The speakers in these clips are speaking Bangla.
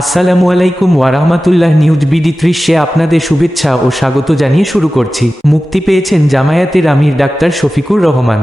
আসসালামু আলাইকুম ওয়ারাহমাতুল্লাহ নিউজ বিডি ত্রিশে আপনাদের শুভেচ্ছা ও স্বাগত জানিয়ে শুরু করছি। মুক্তি পেয়েছেন জামায়াতের আমির ডাক্তার শফিকুর রহমান।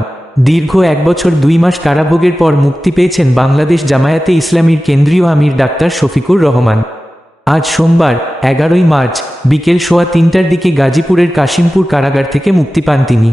দীর্ঘ এক বছর দুই মাস কারাভোগের পর মুক্তি পেয়েছেন বাংলাদেশ জামায়াতে ইসলামীর কেন্দ্রীয় আমির ডাক্তার শফিকুর রহমান। আজ সোমবার, এগারোই মার্চ, বিকেল সোয়া তিনটার দিকে গাজীপুরের কাশিমপুর কারাগার থেকে মুক্তি পান তিনি।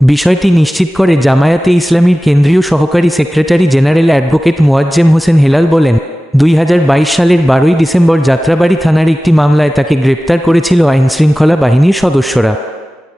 বিষয়টি নিশ্চিত করে জামায়াতে ইসলামীর কেন্দ্রীয় সহকারী secretary general advocate Moazzem Hossain Helal বলেন দুই হাজার বাইশ সালের বারোই ডিসেম্বর যাত্রাবাড়ি থানার একটি মামলায় তাকে গ্রেপ্তার করেছিল আইনশৃঙ্খলা বাহিনীর সদস্যরা।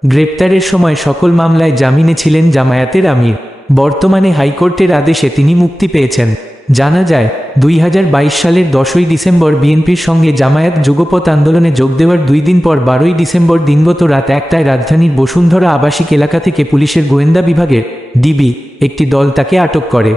গ্রেপ্তারের সময় সকল মামলায় জামিনে ছিলেন জামায়াতের আমির। বর্তমানে হাইকোর্টের আদেশে তিনি মুক্তি পেয়েছেন। জানা যায়, দুই হাজার বাইশ সালের দশই ডিসেম্বর বিএনপির সঙ্গে জামায়াত যুগপথ আন্দোলনে যোগ দেওয়ার দুই দিন পর বারোই ডিসেম্বর দিনগত রাত একটায় রাজধানীর বসুন্ধরা আবাসিক এলাকা থেকে পুলিশের গোয়েন্দা বিভাগের ডিবি একটি দল তাকে আটক করে।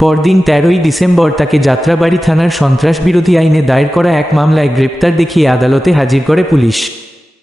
পরদিন তেরোই ডিসেম্বর তাকে যাত্রাবাড়ি থানার সন্ত্রাস বিরোধী আইনে দায়ের করা এক মামলায় গ্রেপ্তার দেখিয়ে আদালতে হাজির করে পুলিশ।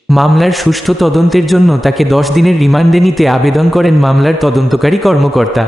মামলার সুষ্ঠু তদন্তের জন্য তাকে দশ দিনের রিমান্ডে নিতে আবেদন করেন মামলার তদন্তকারী কর্মকর্তা।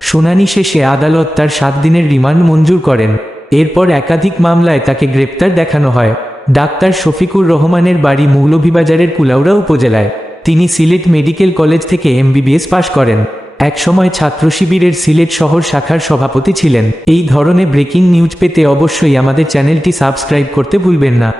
শুনানি শেষে আদালত তার সাত দিনের রিমান্ড মঞ্জুর করেন। এরপর একাধিক মামলায় তাকে গ্রেপ্তার দেখানো হয়। ডাক্তার শফিকুর রহমানের বাড়ি মৌলভীবাজারের কুলাউড়া উপজেলায়। তিনি সিলেট মেডিকেল কলেজ থেকে এমবিবিএস পাশ করেন। একসময় ছাত্র শিবিরের সিলেট শহর শাখার সভাপতি ছিলেন। এই ধরনের ব্রেকিং নিউজ পেতে অবশ্যই আমাদের চ্যানেলটি সাবস্ক্রাইব করতে ভুলবেন না।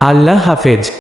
আল্লাহ হাফেজ।